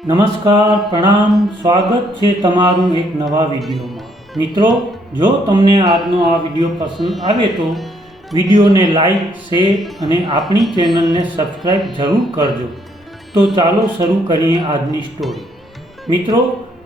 નમસ્કાર, પ્રણામ, સ્વાગત છે તમારું એક નવા વિડીયોમાં. મિત્રો, જો તમને આજનો આ વીડિયો પસંદ આવે તો વિડીયોને લાઈક, શેર અને આપણી ચેનલને સબસ્ક્રાઈબ જરૂર કરજો. તો ચાલો શરૂ કરીએ આજની સ્ટોરી. મિત્રો,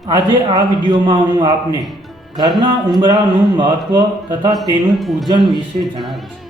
આજે આ વિડીયોમાં હું આપને ઘરના ઉંબરાનું મહત્ત્વ તથા તેનું પૂજન વિશે જણાવીશ.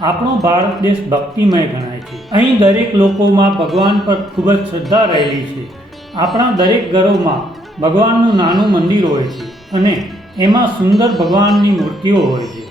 આપણો ભારત દેશ ભક્તિમય ગણાય છે. અહીં દરેક લોકોમાં ભગવાન પર ખૂબ જ શ્રદ્ધા રહેલી છે. આપણા દરેક ઘરોમાં ભગવાનનું નાનું મંદિર હોય છે અને એમાં સુંદર ભગવાનની મૂર્તિઓ હોય છે,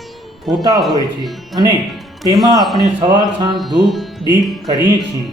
ફોટા હોય છે અને તેમાં આપણે સવાર, સાંજ, ધૂપ, દીપ કરીએ છીએ.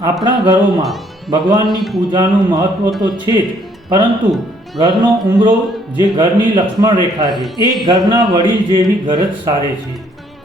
આપણા ઘરોમાં ભગવાનની પૂજાનું મહત્ત્વ તો છે જ, પરંતુ ઘરનો ઉમરો જે ઘરની લક્ષ્મણ રેખા છે, એ ઘરના વડીલ જેવી ગરજ સારે છે.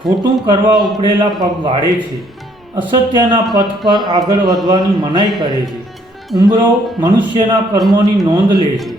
ખોટું કરવા ઉપડેલા પગ વાળે છે. અસત્યના પથ પર આગળ વધવાની મનાઈ કરે છે. ઉંબરો મનુષ્યના કર્મોની નોંધ લે છે.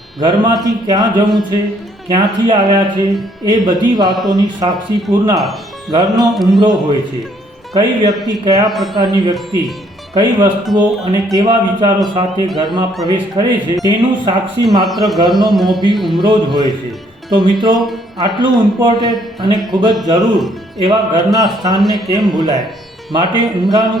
ઘરમાંથી ક્યાં જવું છે, ક્યાંથી આવ્યા છે, એ બધી વાતોની સાક્ષી પૂરનાર ઘરનો ઉંબરો હોય છે. કઈ વ્યક્તિ કયા પ્રકારની વ્યક્તિ, કઈ વસ્તુઓ અને કેવા વિચારો સાથે ઘરમાં પ્રવેશ કરે છે, તેનું સાક્ષી માત્ર ઘરનો મોભી ઉંબરો જ હોય છે. તો મિત્રો, આટલું ઇમ્પોર્ટન્ટ અને ખૂબ જ જરૂર એવા ઘરના સ્થાનને કેમ ભૂલાય? માટે ઉમરાનું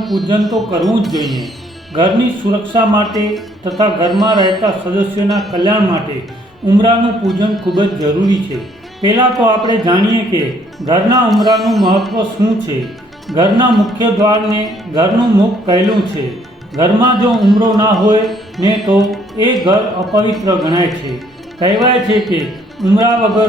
પૂજન તો કરવું જ જોઈએ. ઘરની સુરક્ષા માટે તથા ઘરમાં રહેતા સદસ્યોના કલ્યાણ માટે ઉમરાનું પૂજન ખૂબ જ જરૂરી છે. પહેલાં તો આપણે જાણીએ કે ઘરના ઉમરાનું મહત્ત્વ શું છે? ઘરના મુખ્ય દ્વારને ઘરનું મુખ કહેલું છે. ઘરમાં જો ઉમરો ના હોય ને તો એ ઘર અપવિત્ર ગણાય છે. કહેવાય છે કે ઉમરા વગર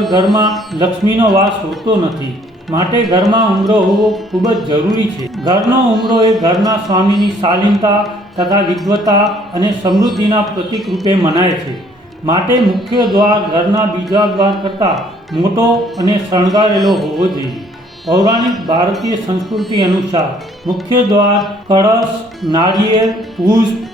ઘરમાં લક્ષ્મીનો વાસ હોતો નથી. માટે ઘરમાં ઉમરો હોવો ખૂબ જ જરૂરી છે. ઘરનો ઉમરો એ ઘરના સ્વામીની શાલીનતા તથા વિદ્વતા અને સમૃદ્ધિના પ્રતીક રૂપે મનાય છે. માટે મુખ્ય દ્વાર ઘરના બીજા દ્વાર કરતાં મોટો અને શણગારેલો હોવો જોઈએ. પૌરાણિક ભારતીય સંસ્કૃતિ અનુસાર મુખ્ય દ્વાર કળશ નાળિયેર પુષ્પ,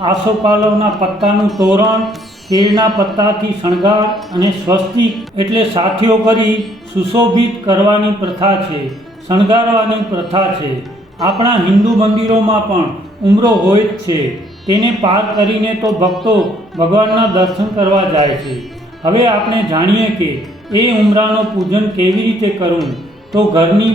આસોપાલવના પત્તાનું તોરણ કેળના પત્તાથી શણગાર અને સ્વસ્તિક એટલે સાથીઓ કરી સુશોભિત કરવાની પ્રથા છે, શણગારવાની પ્રથા છે. આપણા હિન્દુ મંદિરોમાં પણ ઉમરો હોય જ છે. તેને પાર કરીને તો ભક્તો ભગવાનના દર્શન કરવા જાય છે. હવે આપણે જાણીએ કે એ ઉમરાનો પૂજન કેવી રીતે કરવું? તો ઘરની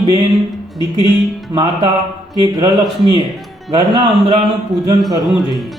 બેન, દીકરી, માતા કે ગ્રહલક્ષ્મીએ ઘરના ઉમરાનું પૂજન કરવું જોઈએ.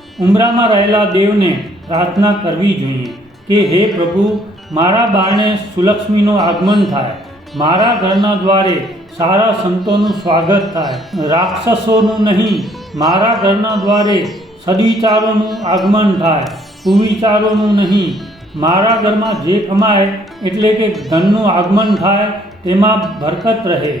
ઉમરામાં રહેલા દેવને પ્રાર્થના કરવી જોઈએ કે હે પ્રભુ, મારા બારણે સુલક્ષ્મીનું આગમન થાય. મારા ઘરના દ્વારે સારા સંતોનું સ્વાગત થાય. રાક્ષસોનું નહીં, મારા ઘરના દ્વારે સદવિચારોનું આગમન થાય. કુવિચારોનું નહીં, મારા ઘરમાં જે કમાય એટલે કે ધનનું આગમન થાય, તેમાં બરકત રહે.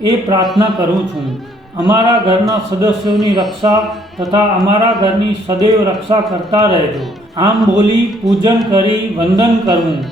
એ પ્રાર્થના કરું છું. અમારા ઘરના સદસ્યોની રક્ષા તથા અમારા ઘરની સદૈવ રક્ષા કરતા રહેજો. આમ બોલી પૂજન કરી વંદન કરવું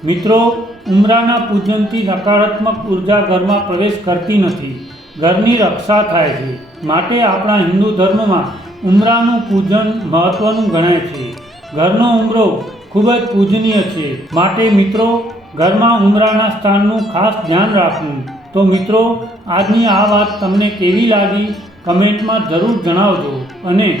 મિત્રો, ઉમરાના પૂજનથી નકારાત્મક ઊર્જા ઘરમાં પ્રવેશ કરતી નથી. ઘરની રક્ષા થાય છે. માટે આપણા હિન્દુ ધર્મમાં ઉમરાનું પૂજન મહત્વનું ગણાય છે. ઘરનો ઉમરો ખૂબ જ પૂજનીય છે. માટે મિત્રો, ઘરમાં ઉમરાના સ્થાનનું ખાસ ધ્યાન રાખવું. તો મિત્રો, આજની આ વાત તમને કેવી લાગી? કમેન્ટમાં જરૂર જણાવજો અને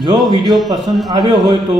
જો વીડિયો પસંદ આવ્યો હોય તો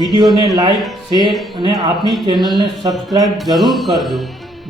વિડીયોને લાઈક, શેર અને આપની ચેનલને સબસ્ક્રાઈબ જરૂર કરજો.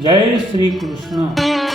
જય શ્રી કૃષ્ણ.